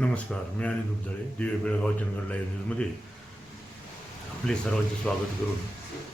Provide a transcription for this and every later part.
नमस्कार मी अनिल दुबदळे दिवे बेळगाव चंदगड लाईव्ह न्यूजमध्ये आपले सर्वांचे स्वागत करून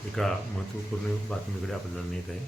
एका महत्त्वपूर्ण बातमीकडे आपल्याला नेत आहे.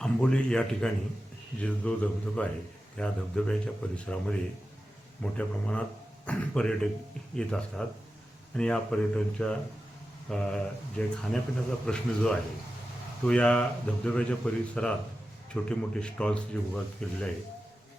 आंबोली या ठिकाणी जे जो धबधबा आहे त्या धबधब्याच्या परिसरामध्ये मोठ्या प्रमाणात पर्यटक येत असतात. आणि या पर्यटनच्या जे खाण्यापिण्याचा प्रश्न जो आहे तो या धबधब्याच्या परिसरात छोटे मोठे स्टॉल्स जे उभा केलेले आहेत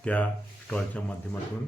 त्या स्टॉलच्या माध्यमातून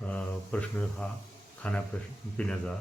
प्रश्न हा खाण्या प्रश्न पिण्याचा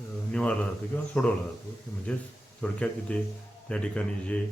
निवारला जातो किंवा सोडवला जातो. म्हणजेच थोडक्यात तिथे त्या ठिकाणी जे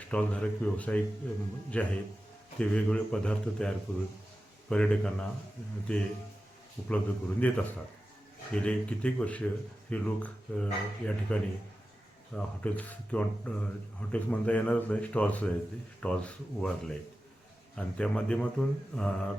स्टॉलधारक व्यावसायिक जे आहेत ते वेगवेगळे पदार्थ तयार करून पर्यटकांना ते उपलब्ध करून देत असतात. गेले कित्येक वर्ष हे लोक या ठिकाणी हॉटेल्स किंवा हॉटेल्स म्हणता येणारच नाही स्टॉल्स आहेत ते स्टॉल्स उभारले आहेत. आणि त्या माध्यमातून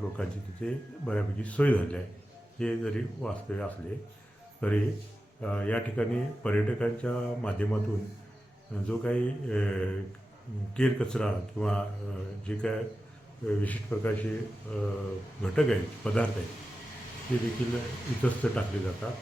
लोकांची तिथे बऱ्यापैकी सोय झाली आहे. हे जरी वास्तव्य असले तरी या ठिकाणी पर्यटकांच्या माध्यमातून जो काही केर कचरा किंवा जे काय विशिष्ट प्रकारचे घटक आहेत पदार्थ आहेत ते देखील इतस्त टाकले जातात.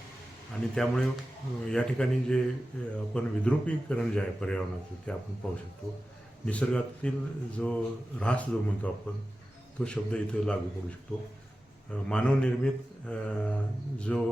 आणि त्यामुळे या ठिकाणी जे आपण विद्रुपीकरण जे आहे पर्यावरणाचं ते आपण पाहू शकतो. निसर्गातील जो ऱ्हास जो म्हणतो आपण तो शब्द इथं लागू करू शकतो. मानवनिर्मित जो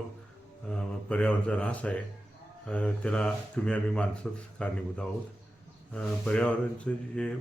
पर्यावरणाचा ऱ्हास आहे त्याला तुम्ही आम्ही माणसंच कारणीभूत आहोत. पर्यावरणाचं जे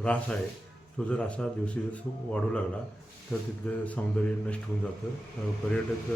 ऱ्हास आहे तो जर असा दिवसेदिवस वाढू लागला तर तिथलं सौंदर्य नष्ट होऊन जातं. पर्यटक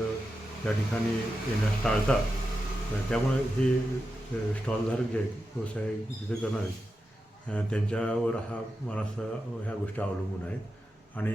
त्या ठिकाणी येण्यास टाळतात. त्यामुळे हे स्टॉलधारक जे आहेत व्यवसाय तिथे करणारे त्यांच्यावर हा महाराष्ट्र ह्या गोष्टी अवलंबून आहेत. आणि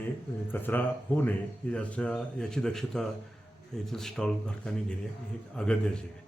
कचरा होऊ नये याचा याची दक्षता येथील स्टॉल धारकांनी घेणे हे अगत्याचे आहे.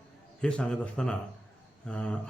हे सांगत असताना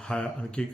हा आणखी एक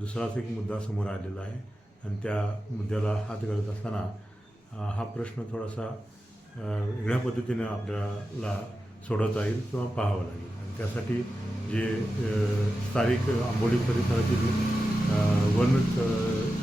दुसराच एक मुद्दा समोर आलेला आहे. आणि त्या मुद्द्याला हात घालत असताना हा प्रश्न थोडासा वेगळ्या पद्धतीनं आपल्याला सोडवता येईल किंवा पाहावा लागेल. आणि त्यासाठी जे स्थानिक आंबोली परिसरातील वन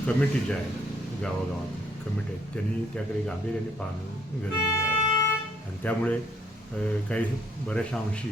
कमिटी ज्या आहे गावागावात कमिटी आहेत त्यांनी त्याकडे गांभीर्याने पाहणं गरजेचं आहे. आणि त्यामुळे काही बऱ्याचशा अंशी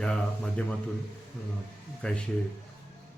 या माध्यमातून काहीसे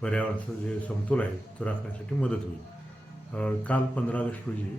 पर्यावरणाचं जे समतोल आहे तो राखण्यासाठी मदत होईल. काल पंधरा ऑगस्ट रोजी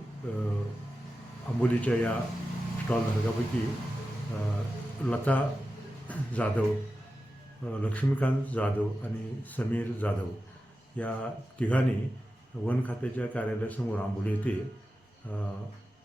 आंबोलीच्या या स्टॉल धारकापैकी लता जाधव लक्ष्मीकांत जाधव आणि समीर जाधव या तिघांनी वन खात्याच्या कार्यालयासमोर आंबोली येथे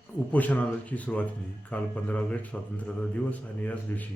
उपोषणाची सुरुवात केली. काल पंधरा ऑगस्ट स्वातंत्र्याचा दिवस आणि याच दिवशी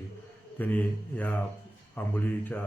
त्यांनी या आंबोलीच्या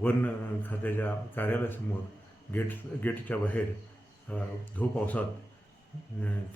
वन खात्याच्या कार्यालयासमोर गेट गेटच्या बाहेर धो पावसात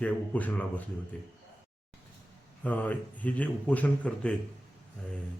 ते उपोषणाला बसले होते. हे जे उपोषण करते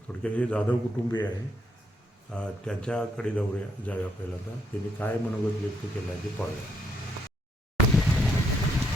थोडक्यात हे जाधव कुटुंबीय आहे त्यांच्याकडे जाऊया जाऊया पहिल्यांदा. त्यांनी काय मनोगत व्यक्त केलं आहे ते पाहूया.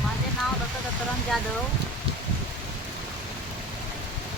माझे नाव दत्त दत्तराम जाधव.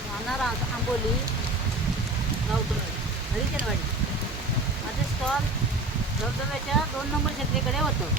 राहणार आंबोली गावठुरड हरिचंदवाडी. माझे स्टॉल धबधब्याच्या दोन नंबर छत्रीकडे होतं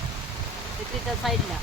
छत्रीच्या साईडला.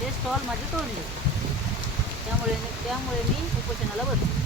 ते स्टॉल माझे तोडले. त्यामुळे त्यामुळे मी उपोषणाला बसले.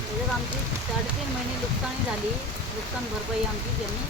त्याच्यात आमची साडेतीन महिने नुकसानी झाली. नुकसान भरपाई आमची त्यांनी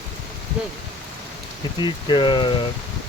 द्यावी. किती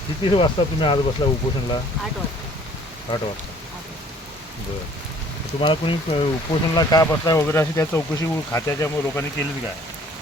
किती वाजता तुम्ही आज बसला उपोषणला? आठ वाजता. आठ वाजता. आठ वाजता. बरं. तुम्हाला कोणी उपोषणला का बसला वगैरे अशी त्या चौकशी खात्याच्या लोकांनी केलीच काय?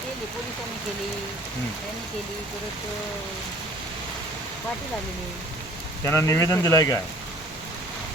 केली पोलिसांनी केली. त्यांनी केली. परत अं, पाटील आलेले. त्यांना निवेदन दिलंय काय?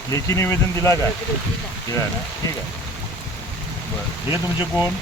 लेखी निवेदन दिला काय? दिला. ना? ठीक आहे. बरं. हे तुमचे कोण?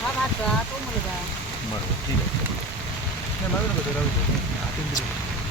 हा भाचा तो मुलगा. बरोबर ठीक आहे.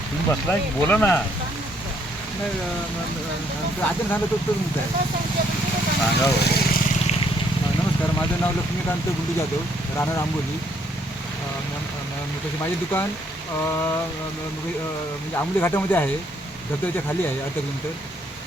तुम्ही बसलाय? बोला ना. झालं तो आहे सांगा हो. नमस्कार माझं नाव लक्ष्मीकांत गुंडू जाधव राहणार आंबोली. अ, म- म- म- तसे माझे दुकान अ, म- म- अ, म्हणजे आंबोली घाटामध्ये आहे. धबधब्याच्या खाली आहे अर्धा किलोमीटर.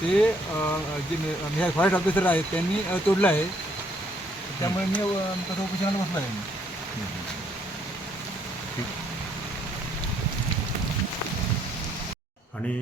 ते अ, जे मे- फॉरेस्ट ऑफिसर आहेत त्यांनी अ, तोडलं आहे. त्यामुळे मी अ, तसं उपोषणाला बसलो आहे. आणि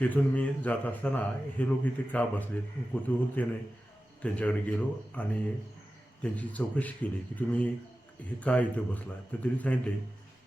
तिथून मी जात असताना हे लोक इथे का बसलेत? कुतूहलतेने त्यांच्याकडे गेलो आणि त्यांची चौकशी केली की तुम्ही हे का इथं बसला तर त्यांनी सांगितले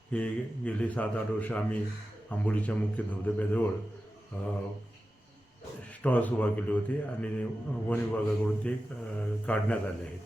की गेले सात आठ वर्ष आम्ही आंबोलीच्या मुख्य धबधब्याजवळ स्टॉल्स उभा केले होते आणि वन विभागाकडून ते काढण्यात आले आहेत.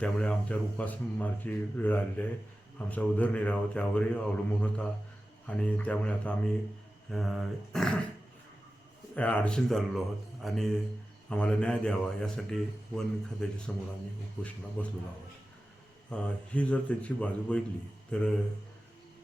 त्यामुळे आमच्यावर उपासमारची वेळ आलेली आहे. आमचा उदरनिर्वाह त्यावरही अवलंबून होता आणि त्यामुळे आता आम्ही या अडचणीत आलेलो आहोत आणि आम्हाला न्याय द्यावा यासाठी वन खात्याच्या समोर आम्ही उपोषणाला बसलेलो आहोत. ही जर त्यांची बाजू बघितली तर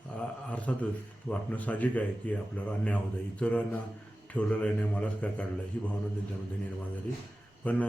अर्थातच वाटणं साहजिक आहे की आपल्याला अन्याय होत इतरांना ठेवलेलं आहे नाही मलाच काय काढलं ही भावना त्यांच्यामध्ये निर्माण झाली. पण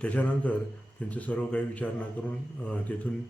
त्याच्यानंतर त्यांचे सर्व काही विचार न करून तिथून तेथून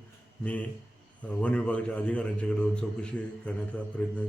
मी वन विभागाच्या अधिकाऱ्यांच्याकडे जाऊन चौकशी करण्याचा प्रयत्न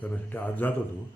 करण्यासाठी आज जात होतो.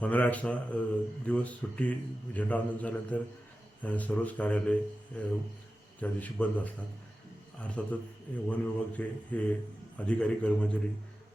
पंधरा आठ सहा दिवस सुट्टी झेंडा आंदोलन झाल्यानंतर सर्वच कार्यालय त्या दिवशी बंद असतात. अर्थातच वन विभागचे हे अधिकारी कर्मचारी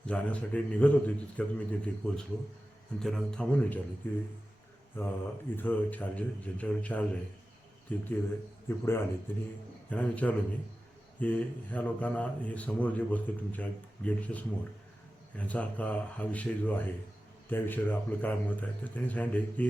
जाण्यासाठी निघत होते तितक्यात मी तिथे पोचलो आणि त्यांना थांबून विचारलं की इथं चार्ज ज्यांच्याकडे चार्ज आहे ते ते ते पुढे आले त्यांनी त्यांना विचारलं मी की ह्या लोकांना हे समोर जे बसते तुमच्या गेटच्या समोर यांचा का हा विषय जो आहे त्या विषयावर आपलं काय मत आहे तर त्यांनी सांगितले की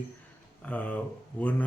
वन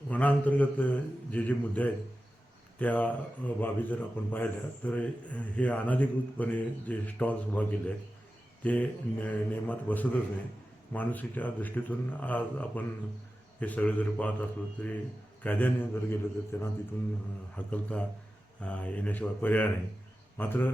वनांतर्गत जे जे मुद्दे आहेत त्या बाबी जर आपण पाहिल्या तर हे अनाधिकृतपणे जे स्टॉल्स उभा केले आहेत ते ने नेमात बसतच नाही. माणुसकीच्या दृष्टीतून आज आपण हे सगळे जर पाहत असलो तरी कायद्याने जर गेलं तर त्यांना तिथून हकलता येण्याशिवाय पर्याय नाही. मात्र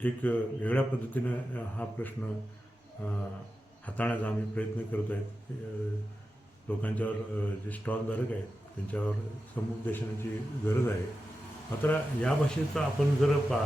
एक वेगळ्या पद्धतीनं हा प्रश्न हाताळण्याचा आम्ही प्रयत्न करत आहेत. लोकांच्यावर जे स्टॉलधारक आहेत त्यांच्यावर समुपदेशनाची गरज आहे. मात्र या भाषेचं आपण जर पा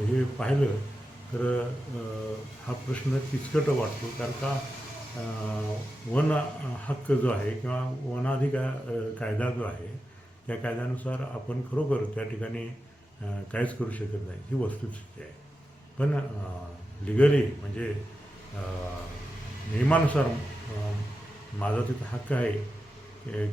हे पाहिलं तर हा प्रश्न किचकट वाटतो कारण का वन हक्क जो आहे किंवा वनाधिकार कायदा जो आहे त्या कायद्यानुसार आपण खरोखर त्या ठिकाणी काहीच करू शकत नाही. ही वस्तुस्थिती आहे. पण लिगली म्हणजे नियमानुसार माझा तिथं हक्क आहे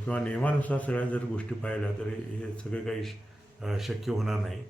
किंवा नियमानुसार सगळ्या जर गोष्टी पाहिल्या तर हे सगळं काही श- शक्य होणार नाही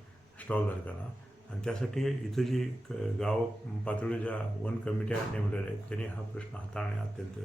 स्टॉलधारकांना आणि त्यासाठी इथं जी क- गाव पातळी ज्या वन कमिट्या नेमलेल्या आहेत त्यांनी हा प्रश्न हाताळणे अत्यंत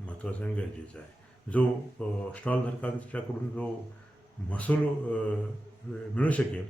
महत्त्वाचं आणि गरजेचं आहे. जो स्टॉलधारकांच्याकडून जो महसूल मिळू शकेल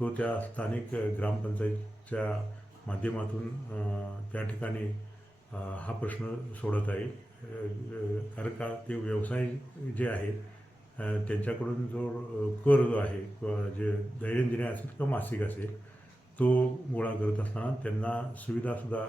तो त्या स्थानिक ग्रामपंचायतच्या माध्यमातून त्या ठिकाणी हा प्रश्न सोडवता येईल. कारण का ते व्यवसाय जे आहेत त्यांच्याकडून जो कर जो आहे किंवा जे दैनंदिन असेल किंवा मासिक असेल तो गोळा करत असताना त्यांना सुविधासुद्धा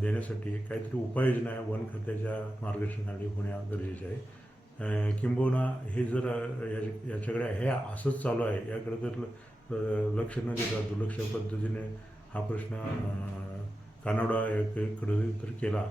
देण्यासाठी काहीतरी उपाययोजना वन खात्याच्या मार्गदर्शनाखाली होण्या गरजेचे आहे. किंबहुना हे जर याच्या- याच्याकडे हे असंच चालू आहे याकडे जर ल- लक्ष न देता दुर्लक्ष पद्धतीने हा प्रश्न अ, याकडे जर केला.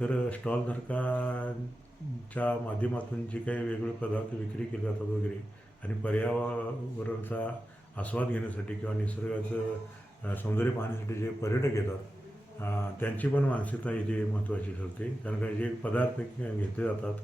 तर स्टॉलधारकांच्या माध्यमातून जे काही वेगवेगळे पदार्थ विक्री केले जातात वगैरे आणि पर्यावरणचा आस्वाद घेण्यासाठी किंवा निसर्गाचं सौंदर्य पाहण्यासाठी जे पर्यटक येतात त्यांची पण मानसिकता इथे महत्त्वाची ठरते. कारण का जे पदार्थ घेतले जातात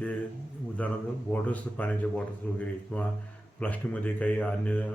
ते उदाहरणार्थ बॉटल्स पाण्याच्या बॉटल्स वगैरे किंवा प्लास्टिकमध्ये काही अन्य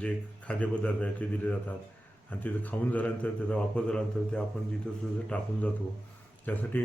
जे खाद्यपदार्थ आहेत ते दिले जातात. आणि तिथं खाऊन झाल्यानंतर त्याचा वापर झाल्यानंतर ते आपण तिथं सुद्धा टाकून जातो. त्यासाठी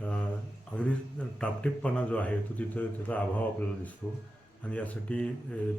अगदी टापटीपपणा जो आहे तो तिथं त्याचा अभाव आपल्याला दिसतो. आणि यासाठी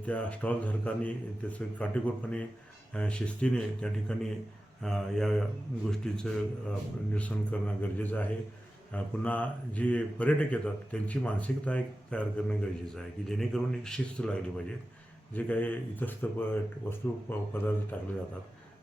त्या स्टॉलधारकांनी त्याचं काटेकोरपणे शिस्तीने त्या ठिकाणी या गोष्टीचं निरसन करणं गरजेचं आहे. पुन्हा जे पर्यटक येतात त्यांची मानसिकता एक तयार करणं गरजेचं आहे की जेणेकरून एक शिस्त लागली पाहिजे. जे काही इतस्तपट प वस्तू प- पदार्थ टाकले जातात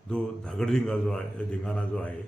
जो धागडधिंगा जो आहे धिंगाणा जो आहे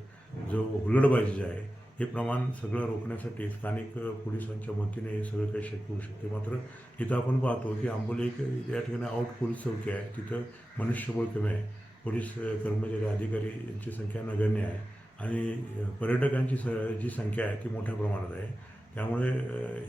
जो हुल्लडबाजी जी आहे हे प्रमाण सगळं रोखण्यासाठी स्थानिक पोलिसांच्या मदतीने हे सगळं काही शक्य होऊ शकते. मात्र इथं आपण पाहतो की आंबोली एक या ठिकाणी आउट पोलीस चौकी आहे. तिथं मनुष्यबळ कमी आहे. पोलीस कर्मचारी अधिकारी यांची संख्या नगण्य आहे. आणि पर्यटकांची स जी संख्या आहे ती मोठ्या प्रमाणात आहे. त्यामुळे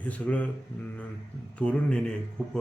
हे सगळं तोरून नेणे खूप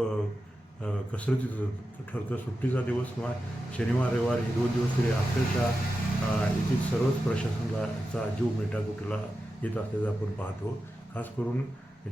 कसरतीचं ठरतं. सुट्टीचा दिवस किंवा शनिवार रविवार हे दोन दिवस तरी अक्षरशः येथील सर्वच प्रशासनाचा जीव मेटाकुटीला येत असल्याचं आपण पाहतो. खास करून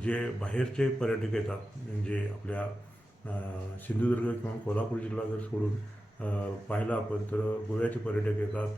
जे बाहेरचे पर्यटक येतात म्हणजे आपल्या सिंधुदुर्ग किंवा कोल्हापूर जिल्हा जर सोडून पाहिला पाहिलं आपण तर गोव्याचे पर्यटक येतात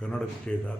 कर्नाटकचे येतात.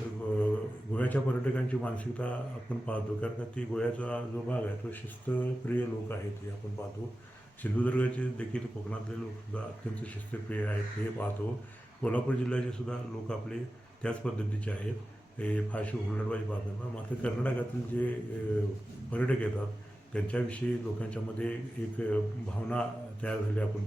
तर गो- गोव्याच्या पर्यटकांची मानसिकता आपण पाहतो कारण का ती गोव्याचा जो भाग आहे तो शिस्तप्रिय लोक आहेत हे आपण पाहतो. सिंधुदुर्गाचे देखील कोकणातले लोकसुद्धा अत्यंत शिस्तप्रिय आहेत हे पाहतो. कोल्हापूर जिल्ह्याचे सुद्धा लोक आपले त्याच पद्धतीचे आहेत. हे फारशी हुलडबाजी पाहतात मात्र कर्नाटकातील जे पर्यटक येतात त्यांच्याविषयी लोकांच्यामध्ये एक भावना तयार झाली आपण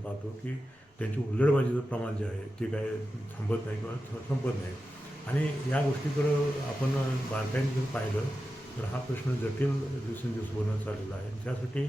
पाहतो की त्यांची हुल्लडबाजीचं प्रमाण जे आहे ते काय थांबत नाही किंवा थ- संपत नाही. आणि या गोष्टीकडं आपण बारकाईने जर पाहिलं तर हा प्रश्न जटिल दिवसेंदिवस बनत चाललेला आहे. त्यासाठी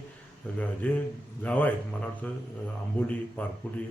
जे गावं आहेत मला वाटतं आंबोली पारपोली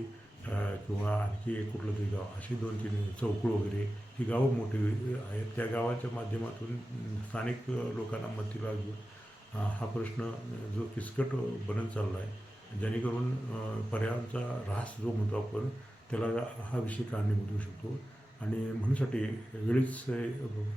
किंवा आणखी एक कुठलं तरी गाव अशी दोन तीन चौकळ वगैरे ही गावं मोठी आहेत. त्या गावाच्या माध्यमातून स्थानिक लोकांना मतीला घेऊन हा प्रश्न जो किचकट बनत चालला आहे जेणेकरून अ, पर्यावरणाचा ऱ्हास जो म्हणतो आपण त्याला हा विषय कारणीभूत होऊ शकतो. आणि म्हणूसाठी वेळीच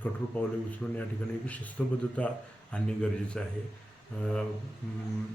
कठोर पावले उचलून या ठिकाणी एक शिस्तबद्धता आणणे गरजेचं आहे.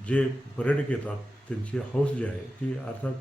जे पर्यटक येतात त्यांची हौस जी आहे ती अर्थात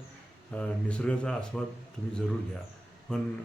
निसर्गाचा आस्वाद तुम्ही जरूर घ्या. पण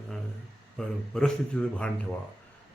पर परिस्थितीचं भान ठेवा.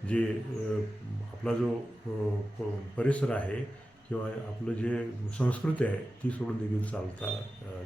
जे आपला जो प- परिसर आहे किंवा आपलं जे संस्कृती आहे ती सोडून देखील चालता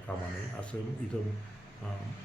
कामा नये असं इथं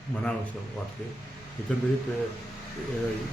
म्हणावंसं वाटते एकंदरीत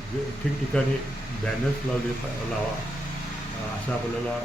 जे ठिकठिकाणी बॅनर्स लावले पा- लावा असं आपल्याला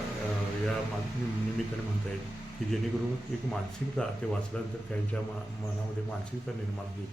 या निमित्ताने म्हणता येईल. की जेणेकरून एक मानसिकता ते वाचल्यानंतर त्यांच्या मा मनामध्ये मानसिकता निर्माण होईल.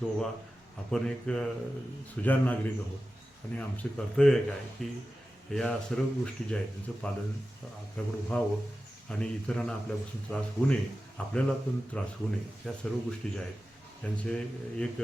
की बाबा आपण एक सुजान सुजाण नागरिक आहोत आणि आमचं कर्तव्य आहे काय की या सर्व गोष्टी ज्या आहेत त्यांचं पालन आपल्याकडून व्हावं आणि इतरांना आपल्यापासून त्रास होऊ नये आपल्याला पण त्रास होऊ नये या सर्व गोष्टी ज्या आहेत त्यांचे एक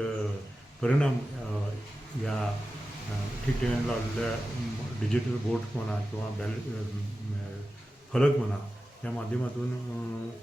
परिणाम या ठिकठिकाणी लावलेल्या डिजिटल बोर्ड म्हणा किंवा बॅल फलक म्हणा या माध्यमातून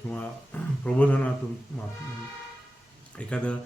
किंवा प्रबोधनातून मा- एखादं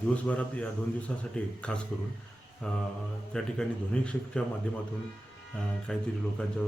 दिवसभरात या दोन दिवसासाठी खास करून त्या ठिकाणी ध्वनिक्षकच्या माध्यमातून काहीतरी लोकांच्या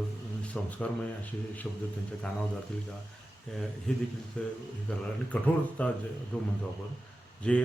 संस्कारमय असे शब्द त्यांच्या कानावर जातील का? हे देखील हे करायला आणि कठोरता जो म्हणतो आपण जे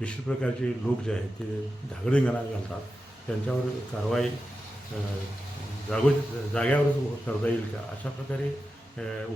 विशिष्ट प्रकारचे लोक जे आहेत ते धागडधिंगाणा घालतात त्यांच्यावर कारवाई जागो जाग्यावरच करता येईल का? अशा प्रकारे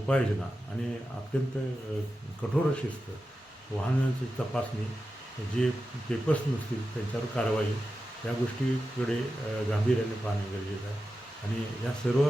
उपाययोजना आणि अत्यंत कठोर शिस्त वाहनांची तपासणी जे पेपर्स नसतील त्यांच्यावर कारवाई या गोष्टीकडे गांभीर्याने पाहणे गरजेचं आहे. आणि या सर्व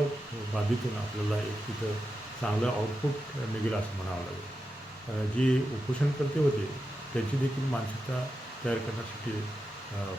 बाबीतून आपल्याला एक तिथं चांगलं आउटपुट निघेल असं म्हणावं लागेल. जी उपोषणकर्ते होते त्यांची देखील मानसिकता तयार करण्यासाठी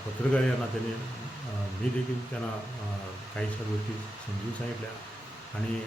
पत्रकार यांना त्याने मी देखील त्यांना काहीशा गोष्टी समजून सांगितल्या आणि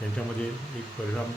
त्यांच्यामध्ये एक परिणाम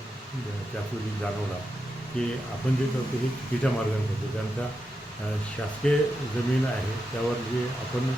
त्यापूर्वी जाणवला की आपण जे करतो हे चुकीच्या मार्गाने करतो. कारण त्या शासकीय जमीन आहे त्यावर जे आपण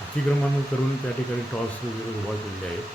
अतिक्रमण करून त्या ठिकाणी टॉल्स वगैरे उभा केलेले आहेत.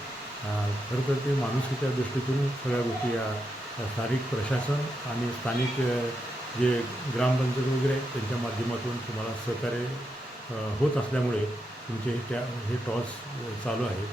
खरं तर ते माणुसकीच्या दृष्टीतून सगळ्या गोष्टी या स्थानिक प्रशासन आणि स्थानिक जे ग्रामपंचायत वगैरे त्यांच्या माध्यमातून तुम्हाला सहकार्य होत असल्यामुळे तुमचे हे त्या हे टॉस चालू आहे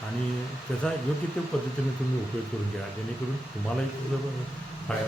आणि त्याचा योग्य त्या पद्धतीने तुम्ही उपयोग करून घ्या जेणेकरून तुम्हालाही फाय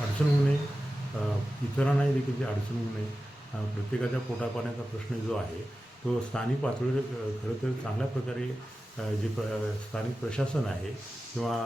अडचण होऊ नये. इतरांनाही देखील ते अडचण होऊ नये. प्रत्येकाच्या पोटापाण्याचा प्रश्न जो आहे तो स्थानिक पातळीवर खरं तर चांगल्या प्रकारे जे प स्थानिक प्रशासन आहे किंवा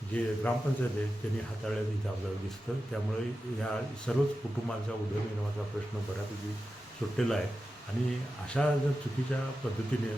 जे ग्रामपंचायत आहे त्यांनी हाताळल्याचं इथं आपल्याला दिसतं. त्यामुळे ह्या सर्वच कुटुंबांचा उदरनिर्वाहाचा प्रश्न बऱ्यापैकी सुटलेला आहे. आणि अशा जर चुकीच्या पद्धतीने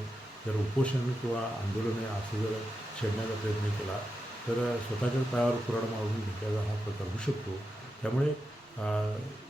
जर उपोषण किंवा आंदोलन असं जर छेडण्याचा प्रयत्न केला तर स्वतःच्याच पायावर कुराड मारून घेतल्याचा हा प्रकार होऊ शकतो. त्यामुळे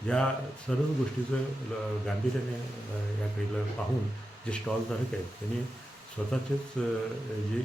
या सर्व गोष्टीचं ल- गांभीर्याने याकडे पाहून जे स्टॉलधारक आहेत त्यांनी स्वतःचेच जे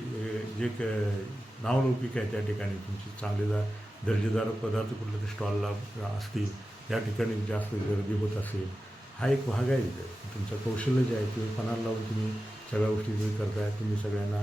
जे क- नावलौकिक आहे त्या ठिकाणी तुमची चांगलेदार दर्जेदार पदार्थ कुठले ते स्टॉलला असतील त्या ठिकाणी जास्त गर्दी होत असेल हा एक भाग आहे इथे. तुमचं कौशल्य जे आहे तुम्ही पणाला लावून तुम्ही सगळ्या गोष्टी तुम्ही करताय तुम्ही सगळ्यांना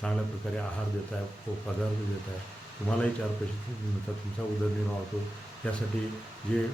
चांगल्या प्रकारे आहार देताय पदार्थ देताय तुम्हालाही चार पैसे मिळतात तुमचा उदरनिर्वाह होतो त्यासाठी जे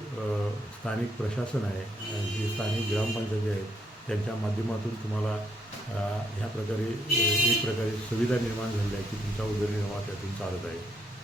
स्थानिक प्रशासन आहे जे स्थानिक ग्रामपंचायती आहेत त्यांच्या माध्यमातून तुम्हाला ह्या प्रकारे एक प्रकारे सुविधा निर्माण झालेल्या आहे की तुमचा उदरनिर्वाह त्यातून चालत आहे.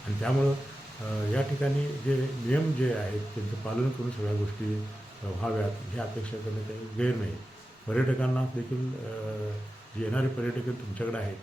आणि त्यामुळं या ठिकाणी जे नियम जे आहेत त्यांचं पालन करून सगळ्या गोष्टी व्हाव्यात ही अपेक्षा करण्यात काही गैर नाही. पर्यटकांना देखील जे येणारे पर्यटक तुमच्याकडे आहेत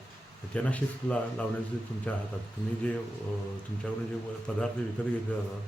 त्यांना शिस्त ला लावण्याचं तुमच्या हातात तुम्ही जे तुमच्याकडे तुमच्याकडून जे पदार्थ विकत घेतले जातात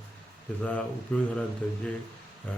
त्याचा उपयोग झाल्यानंतर जे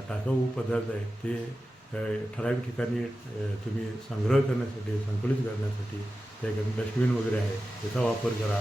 टाकाऊ पदार्थ आहेत ते ठराविक ठिकाणी तुम्ही संग्रह करण्यासाठी संकलित करण्यासाठी त्या ठिकाणी डस्टबिन वगैरे आहे त्याचा वापर करा.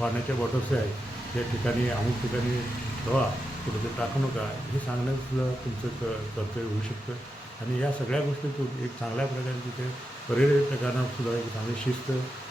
पाण्याच्या बॉटल्स आहेत त्या ठिकाणी अमुक ठिकाणी ठेवा ते टाकू नका. हे सांगण्यासुद्धा तुमचं क कर्तव्य होऊ शकतं. आणि या सगळ्या गोष्टीतून एक चांगल्या प्रकारे तिथे पर्यटकांना सुद्धा एक चांगली शिस्त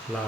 ला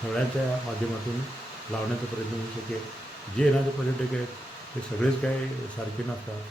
सगळ्यांच्या माध्यमातून लावण्याचा प्रयत्न होऊ शकेल. जे येणारे पर्यटक आहेत ते सगळेच काय सारखे नसतात.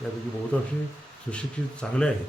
त्यापैकी बहुतांशी सुशिक्षित चांगले आहेत.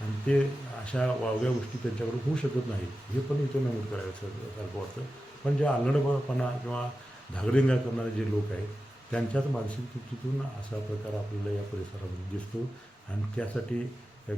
आणि ते अशा वावग्या गोष्टी त्यांच्याकडून होऊ शकत नाहीत. हे पण इथं नमूद करायचं सारखं वाटतं. पण जे आल्लडपणा किंवा धागरिंगा करणारे जे लोक आहेत त्यांच्याच मानसिकतेतून असा प्रकार आपल्याला या परिसरामध्ये दिसतो. आणि त्यासाठी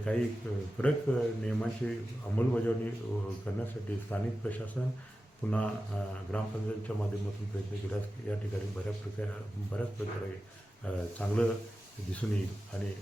काही कडक नियमांची अंमलबजावणी करण्यासाठी स्थानिक प्रशासन पुन्हा ग्रामपंचायतीच्या माध्यमातून प्रयत्न केल्यास या ठिकाणी बऱ्याच प्रकार बऱ्याच प्रकारे चांगलं दिसून येईल. आणि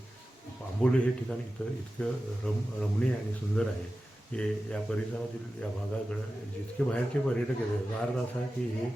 आंबोली हे ठिकाण इथं इतकं रम रमणीय आणि सुंदर आहे. की या परिसरातील या भागाकडं जितके बाहेरचे पर्यटक येतात अर्थ असा की हे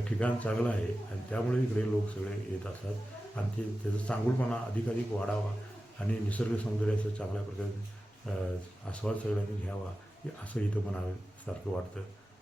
ठिकाण चांगलं आहे. आणि त्यामुळे इकडे लोक सगळे येत असतात. आणि ते त्याचा चांगुलपणा अधिकाधिक वाढावा आणि निसर्ग सौंदर्याचा चांगल्या प्रकारे आस्वाद सगळ्यांनी घ्यावा. असं इथं म्हणावं सारखं वाटतं.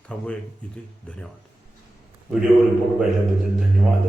थांबूया इथे. धन्यवाद. व्हिडिओ रिपोर्ट पाहिल्याबद्दल धन्यवाद.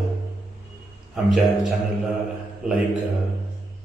आमच्या चॅनलला लाईक करा.